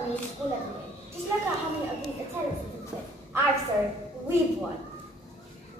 school. Just look at how many of these took. I've sorry, we've won.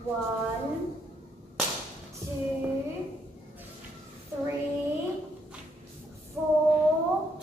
One, two, three, four,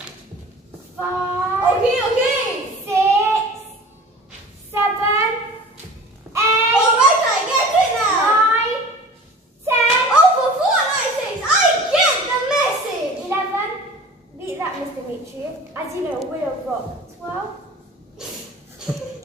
five. Okay, okay! Six, seven, eight, Alright, I get it now! nine, ten, Oh, for four night I get the message! eleven. Beat that, As you know, we're a rock. Twelve.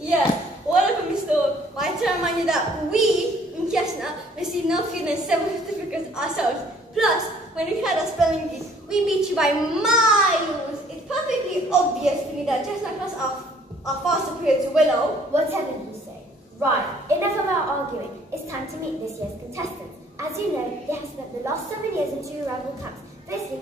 Yeah, welcome Mr. My to remind you that we in Kiasna received no fewer than seven certificates ourselves. Plus, when we had our spelling bee, we beat you by miles. It's perfectly obvious to me that Chestnut class are, are far superior to Willow. Whatever you say. Right, enough of our arguing. It's time to meet this year's contestants. As you know, they have spent the last seven years in two rival camps, basically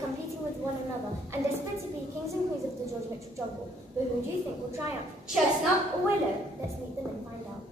competing with one another, and they're to be kings and queens of the George Mitchell jungle. But who do you think will triumph? Chestnut. or Willow? Let's meet them and find out.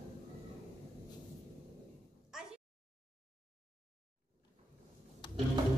As you-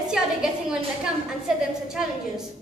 Let's see how they're getting when they come and set them some challenges.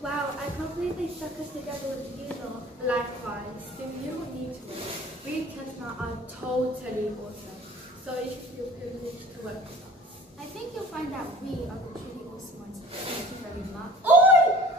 Wow, I can't believe they stuck us together with you lot. Likewise, do you were new to it. We Chestnut are totally awesome, so you should feel privileged to work with us. I think you'll find that we are the truly awesome ones. Thank you very much. Oi!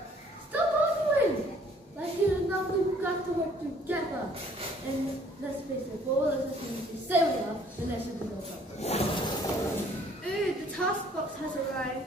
Stop arguing! Like you know we've got to work together. And let's face it, for all of us in the say we are, the less we can go about Ooh, the task box has arrived.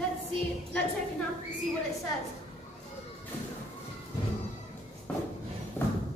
Let's see, let's open up and see what it says.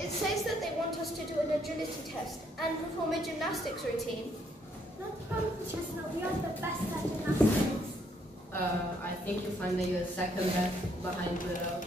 It says that they want us to do an agility test and perform a gymnastics routine. Not a problem, Chestnut. We are the best at gymnastics. Uh, I think you'll find that you're second best behind Willow.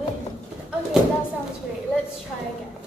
Win. Okay, that sounds great. Let's try again.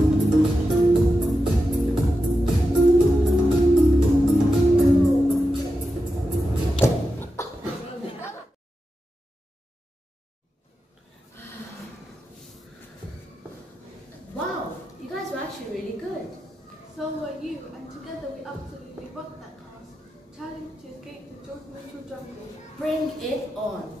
Bring it on.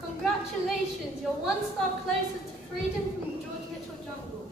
Congratulations, you're one step closer to freedom from the George Mitchell jungle.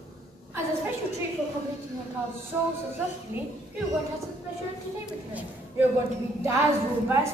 As a special treat for completing your task so successfully, you're going to have some special entertainment today. You're going to be dazzled by,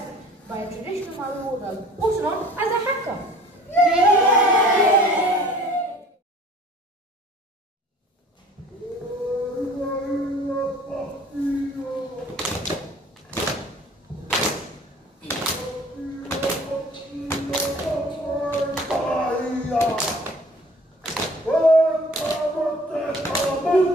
by a traditional Maori warrior, also known as a haka. Well,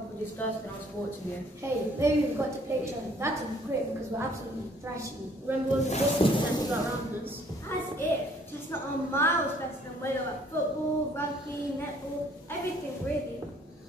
that we had to come up with this first in our sports year. Hey, maybe we've got to play each other. That is great because we're absolutely thrashing. Remember all the sports that got around us? As if. Just not on miles better than whether at football, rugby, netball, everything really.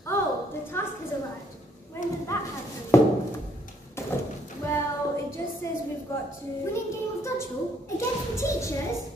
Oh, the task has arrived. When did that happen? Well, it just says we've got to... Winning game of dodgeball against the teachers?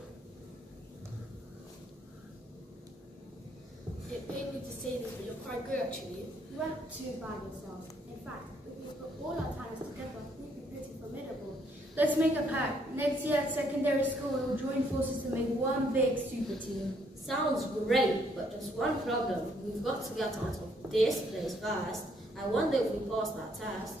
Secondary school, we'll join forces to make one big super team. Sounds great, but just one problem. We've got to get out of this place fast. I wonder if we pass that test.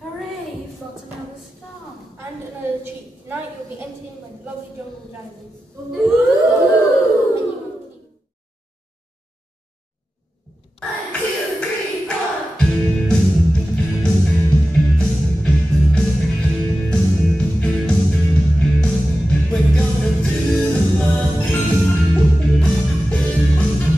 Hooray, you've got another star. And another treat. Tonight you'll be entertained by the lovely jungle drivers. We're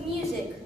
of music.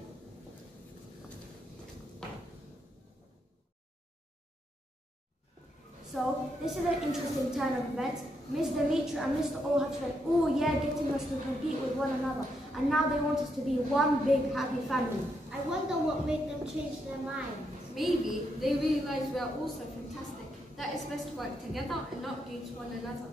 So, this is an interesting turn of events. Miss Demetra and Mr. O have spent all year getting us to compete with one another, and now they want us to be one big happy family. I wonder what made them change their mind. Maybe they realise we are also fantastic. That it's best to work together and not against one another.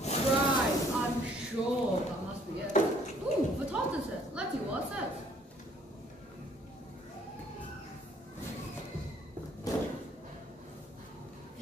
Right, I'm sure that must be it. Ooh, the tartan says. Let's see what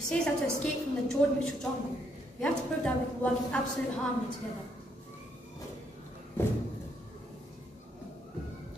says. Says that to escape from the George Mitchell jungle, we have to prove that we can work in absolute harmony together.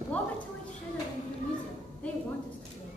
What better way to show them through music? They want us to play.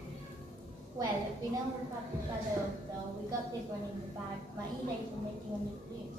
Well, we know we've got the other, so we got this one in the bag. My e for making a new flute.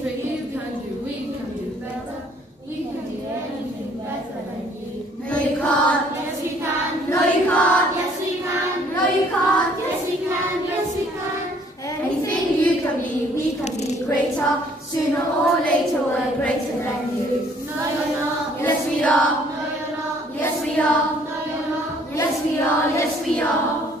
Sooner or later, we're greater than you. No, you're not. Yes, we are. No, you're not. Yes, we are. No, you're not. Yes, we are. Yes, we are.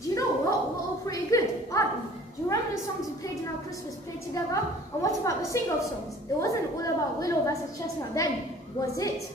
Do you know what? We're all pretty good, aren't we? Do you remember the songs we played in our Christmas play together? And what about the sing-off songs? It wasn't all about Willow versus Chestnut then, was it?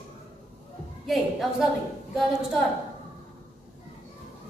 Yay, that was lovely. You got another star.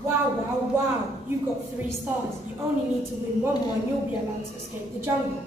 Wow, wow, wow. You got three stars. You only need to win one more and you'll be allowed to escape the jungle.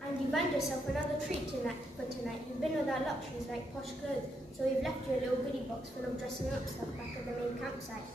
And you've earned yourself another treat tonight, for tonight. You've been without luxuries like posh clothes, so we've left you a little goodie box full of dressing up stuff back at the main campsite.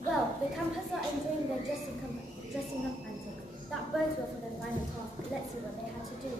Well, the campers are enjoying their dressing, com- dressing up antics. That bodes well for their final task. Let's see what they had to do.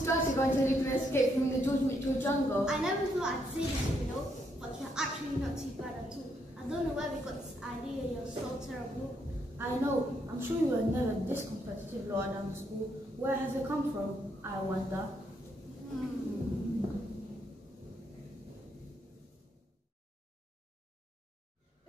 Was started going to live and escape from the George Mitchell jungle. I never thought I'd say this, you know, but you're actually not too bad at all. I don't know where we got this idea. You're so terrible. I know. I'm sure you were never this competitive lower down school. Where has it come from? I wonder.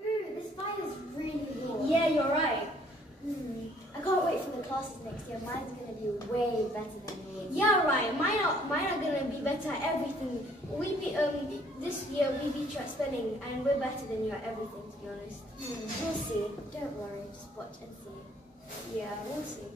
Ooh, this fire's really warm. Yeah, you're right. Hmm. I can't wait for the classes next year. Mine's gonna be way better than yours. Yeah, right. Mine are mine are gonna be better at everything. We be um this year we beat you at spelling, and we're better than you at everything. To be honest. Hmm, we'll see. Don't worry. Just watch and see. Yeah, we'll see.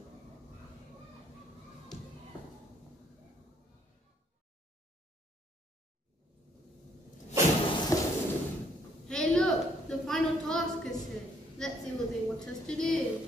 Hey look, the final task is here. Let's see what they want us to do.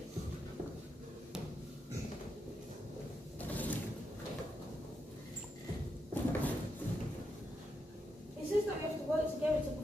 It says that we have to work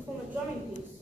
perform a drumming piece.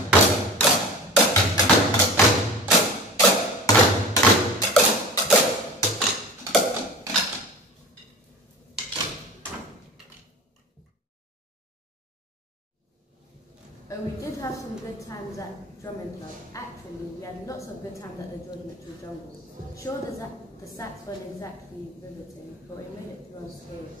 Times at Drummond Club. Actually, we had lots of good times at the George Mitchell Jungle. Sure, the, the sax weren't exactly riveting, but we made it through unscathed.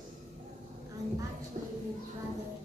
And actually, we'd rather.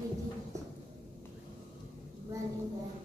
We did well in there.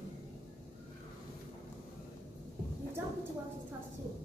You've done pretty well this task too.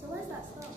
So where's that star?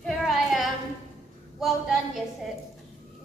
Here I am. Well done, Yusuf.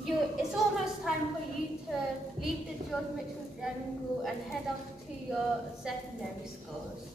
You, it's almost time for you to leave the George Mitchell Jungle and head off to your secondary schools.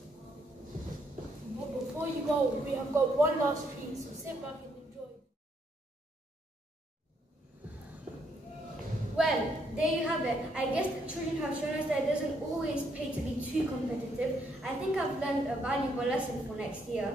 But before you go, we have got one last treat, so sit back and enjoy. Well, there you have it. I guess the children have shown us that it doesn't always pay to be too competitive. I think I've learned a valuable lesson for next year.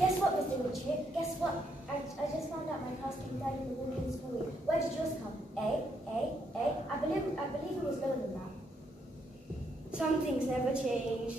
Guess what, Mr. Ritchie? Guess what? I, I just found out my class came third in the school week. Where did yours come? A, A, A. I believe I believe it was lower than that. Some things never change.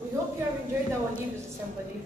We hope you have enjoyed our leaders assembly.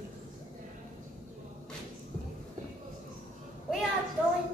We are going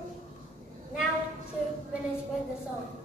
now to finish with the song.